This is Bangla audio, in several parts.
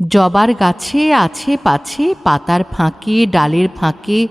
জবার গাছে, আছে পাছে, পাতার ফাঁকে, ডালের ফাঁকে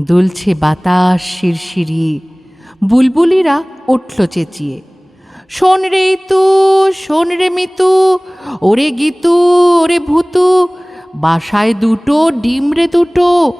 দুলছে বাতাস শিরশিরি। বুলবুলিরা উঠল চেঁচিয়ে, শোন রে ইতু, শোন রে মিতু, ওরে গীতু, ওরে ভূতু, বাসায় দুটো, ডিম রে দুটো,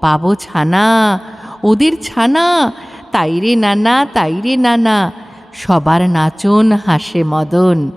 পাবো ছানা, ওদের ছানা, তাই রে নানা, তাই রে নানা, সবার নাচন হাসে মদন।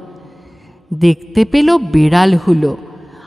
দেখতে পেল বিড়াল হুলো।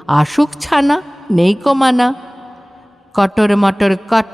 আসুক ছানা, নেই কমানা। কটর মটর কট,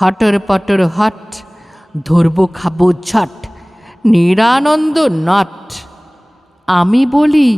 হটর পটর হট, ধরবো খাব ঝট, নিরানন্দ নট। আমি বলি,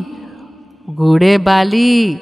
গুড়ে বালি,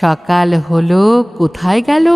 সকাল হলো, কোথায় গেল?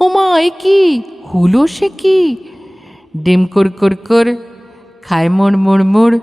ওমা এ কি, হলো সে কি? ডিম কর কর কর খায় মোড় মোড় মোড়,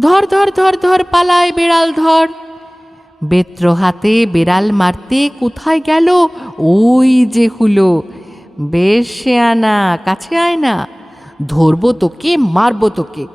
ধর ধর ধর ধর পালায় বেড়াল ধর। বেত্র হাতে বেড়াল মারতে কোথায় গেল? ওই যে হুলো। বেশ সে আনা, কাছে আয় না। ধরবো তোকে, মারবো তোকে।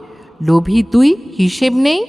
লোভী তুই, হিসেব নেই?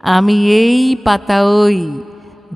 আমি এই পাতা ওই।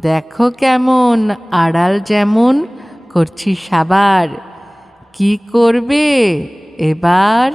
দেখো কেমন, আড়াল যেমন, করছি সাবার। কি করবে এবার?